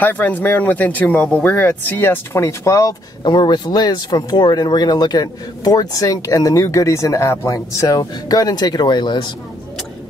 Hi friends, Marin with Into Mobile. We're here at CES 2012 and we're with Liz from Ford and we're going to look at Ford Sync and the new goodies in AppLink. So go ahead and take it away, Liz.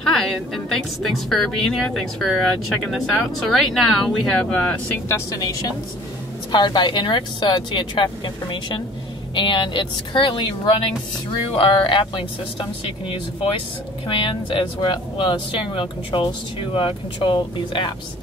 Hi, and, thanks thanks for being here. Thanks for uh, checking this out. So right now we have uh, Sync Destinations. It's powered by INRIX uh, to get traffic information, and it's currently running through our AppLink system. So you can use voice commands as well, well as steering wheel controls to uh, control these apps.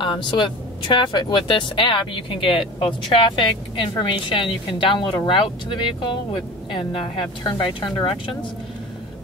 Um, so with traffic with this app you can get both traffic information you can download a route to the vehicle with and uh, have turn by turn directions.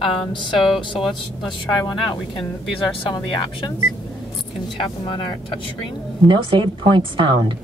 Um, so so let's let's try one out. We can these are some of the options. You can tap them on our touch screen no save points found.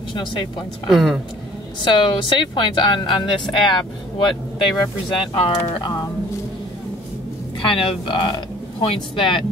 There's no save points found. Mm-hmm. so save points on on this app what they represent are um, kind of uh, points that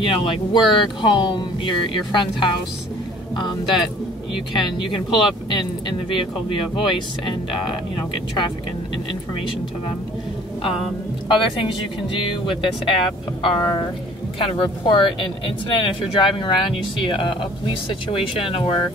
you know, like work, home, your your friend's house, um, that you can you can pull up in, in the vehicle via voice and uh, you know get traffic and, and information to them. Um, other things you can do with this app are kind of report an incident. If you're driving around, you see a, a police situation or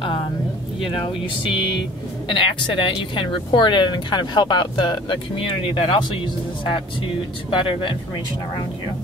um, you know you see an accident, you can report it and kind of help out the, the community that also uses this app to, to better the information around you.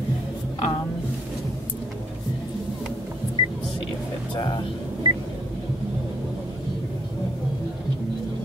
Uh,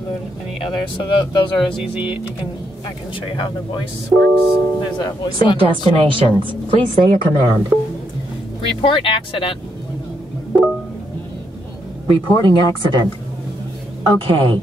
load any other. So th those are as easy. You can I can show you how the voice works. There's a voice. Say destinations. Please say a command. Report accident. Reporting accident. Okay.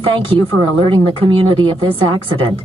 Thank you for alerting the community of this accident.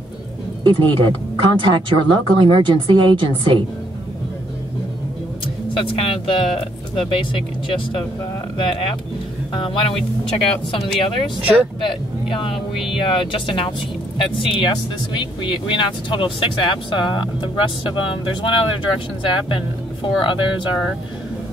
If needed, contact your local emergency agency. So that's kind of the the basic gist of uh, that app. Um, why don't we check out some of the others sure. that, that uh, we uh, just announced at CES this week? We, we announced a total of six apps. Uh, the rest of them, there's one other directions app, and four others are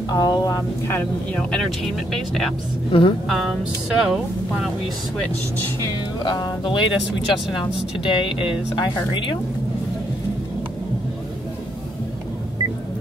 all um, kind of you know entertainment based apps. Mm-hmm. Um, so why don't we switch to uh, the latest we just announced today is iHeartRadio.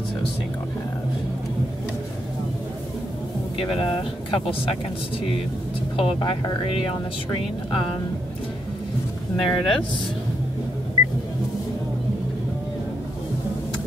So sync give it a couple seconds to, to pull up iHeartRadio on the screen. Um, and there it is.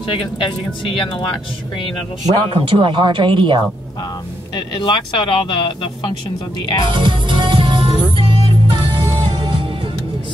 So you can, as you can see on the lock screen, it'll show. Welcome to iHeartRadio. Um, it, it locks out all the, the functions of the app.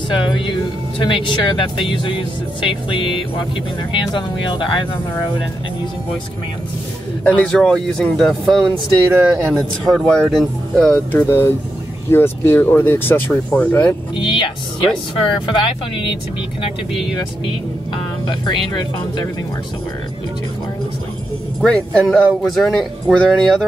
So you to make sure that the user uses it safely while keeping their hands on the wheel, their eyes on the road, and, and using voice commands. And um, these are all using the phone's data, and it's hardwired in uh, through the USB or the accessory port, right? Yes, Great. yes. For for the iPhone, you need to be connected via USB, um, but for Android phones, everything works over Bluetooth wirelessly. Great. And uh, was there any? Were there any other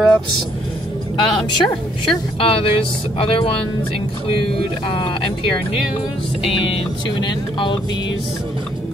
apps? Um, sure, sure. Uh, there's other ones include uh, NPR News and TuneIn. All of these,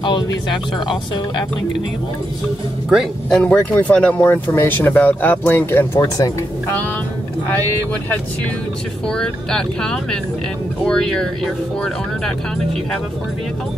all of these apps are also AppLink enabled. Great. And where can we find out more information about AppLink and Ford Sync? Um, I would head to, to Ford.com and, and or your, your FordOwner.com if you have a Ford vehicle,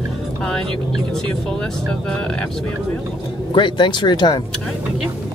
uh, and you, you can see a full list of the apps we have available. Great. Thanks for your time. All right. Thank you.